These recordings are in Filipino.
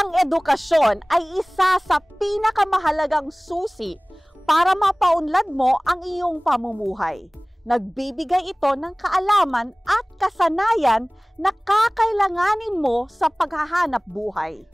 Ang edukasyon ay isa sa pinakamahalagang susi para mapaunlad mo ang iyong pamumuhay. Nagbibigay ito ng kaalaman at kasanayan na kakailanganin mo sa paghahanap buhay.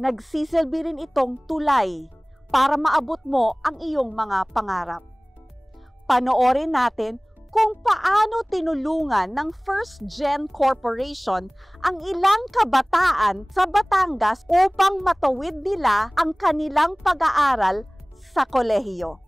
Nagsisilbi rin itong tulay para maabot mo ang iyong mga pangarap. Panoorin natin kung paano tinulungan ng First Gen Corporation ang ilang kabataan sa Batangas upang matawid nila ang kanilang pag-aaral sa kolehiyo.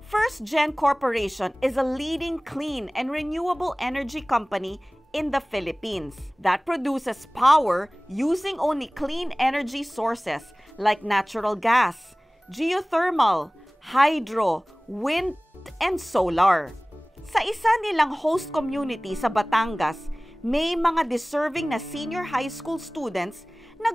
First Gen Corporation is a leading clean and renewable energy company in the Philippines that produces power using only clean energy sources like natural gas, geothermal, hydro, wind, and solar. Sa isa nilang host community sa Batangas, may mga deserving na senior high school students na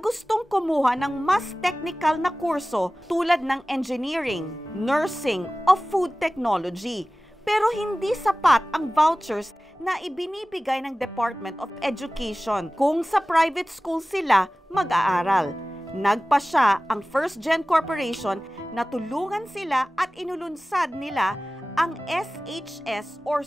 gustong kumuha ng mas technical na kurso tulad ng engineering, nursing o food technology. Pero hindi sapat ang vouchers na ibinibigay ng Department of Education kung sa private school sila mag-aaral. Nagpa siya ang First Gen Corporation na tulungan sila at inulunsad nila ang SHS or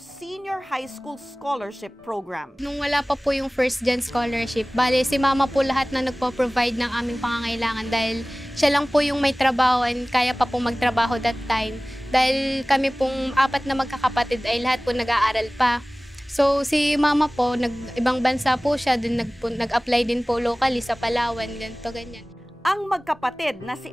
Senior High School Scholarship Program. Nung wala pa po yung first gen scholarship, bale si mama po lahat na nagpo-provide ng aming pangangailangan dahil siya lang po yung may trabaho and kaya pa po magtrabaho that time. Dahil kami pong apat na magkakapatid ay lahat po nag-aaral pa. So si mama po, nag, ibang bansa po siya, din nag, nag-apply din po locally sa Palawan, ganito, ganyan. Ang magkapatid na si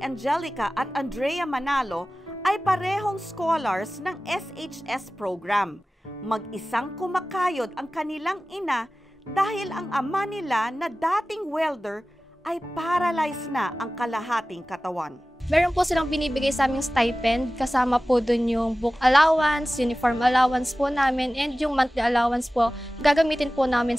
Angelica at Andrea Manalo ay parehong scholars ng SHS program. Mag-isang kumakayod ang kanilang ina dahil ang ama nila na dating welder ay paralyzed na ang kalahating katawan. Meron po silang binibigay sa aming stipend, kasama po dun yung book allowance, uniform allowance po namin, and yung monthly allowance po, gagamitin po namin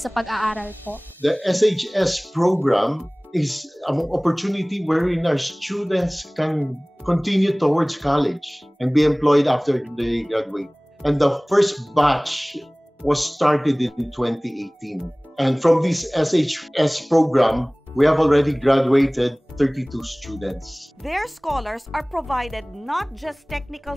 sa pag-aaral po. The SHS program is an opportunity wherein our students can continue towards college and be employed after they graduate. And the first batch was started in 2018. And from this SHS program, we have already graduated 32 students. Their scholars are provided not just technical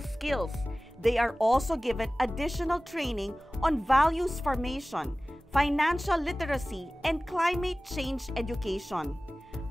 skills, they are also given additional training on values formation, financial literacy, and climate change education.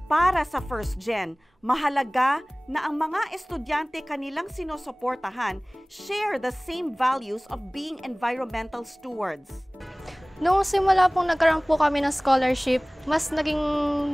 Para sa first gen, mahalaga na ang mga estudyante kanilang sinusuportahan share the same values of being environmental stewards. Noong simula pong nagkaroon po kami ng scholarship, mas naging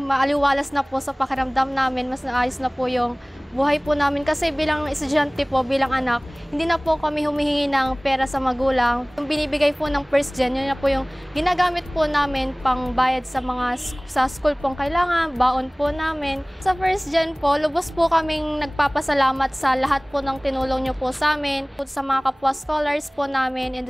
maaliwalas na po sa pakiramdam namin, mas naayos na po yung buhay po namin kasi bilang estudyante po, bilang anak, hindi na po kami humihingi ng pera sa magulang. Yung binibigay po ng first gen, yun na po yung ginagamit po namin pang bayad sa mga sa school pong kailangan, baon po namin. Sa first gen po, lubos po kaming nagpapasalamat sa lahat po ng tinulong nyo po sa amin, sa mga kapwa scholars po namin, and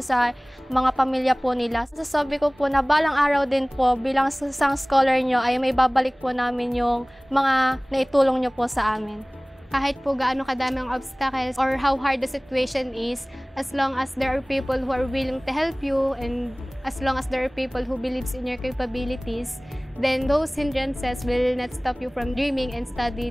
sa mga pamilya po nila. Sasabi ko po na balang araw din po, bilang isang scholar nyo, ay may babalik po namin yung mga naitulong nyo po sa amin kahit po gaano kadami ang obstacles or how hard the situation is, as long as there are people who are willing to help you and as long as there are people who believes in your capabilities, then those hindrances will not stop you from dreaming and study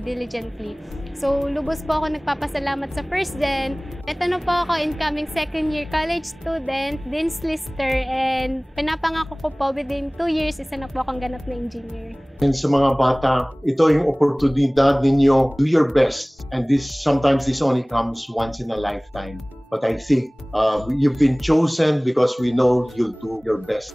diligently. So, lubos po ako nagpapasalamat sa First Gen. Ito na po ako incoming second year college student, Dean's Lister, and pinapangako ko po within 2 years, isa na po akong ganap na engineer. And sa mga bata, ito yung oportunidad ninyo, do your best. And this sometimes this only comes once in a lifetime. But I think uh, you've been chosen because we know you'll do your best.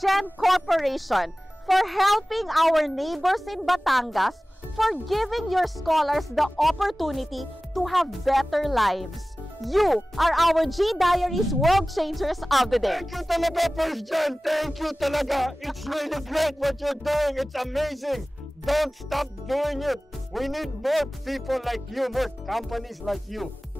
Gen Corporation, for helping our neighbors in Batangas for giving your scholars the opportunity to have better lives. You are our G Diaries World Changers of the Day. Thank you talaga, First Gen. Thank you talaga. It's really great what you're doing. It's amazing. Don't stop doing it. We need more people like you, more companies like you.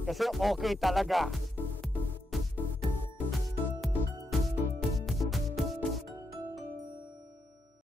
Kasi okay talaga.